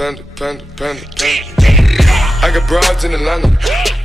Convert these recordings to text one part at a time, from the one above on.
panda, panda, panda, panda. I got broads in Atlanta.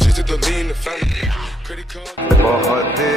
She's the lean, the family. Credit card. बहुत यार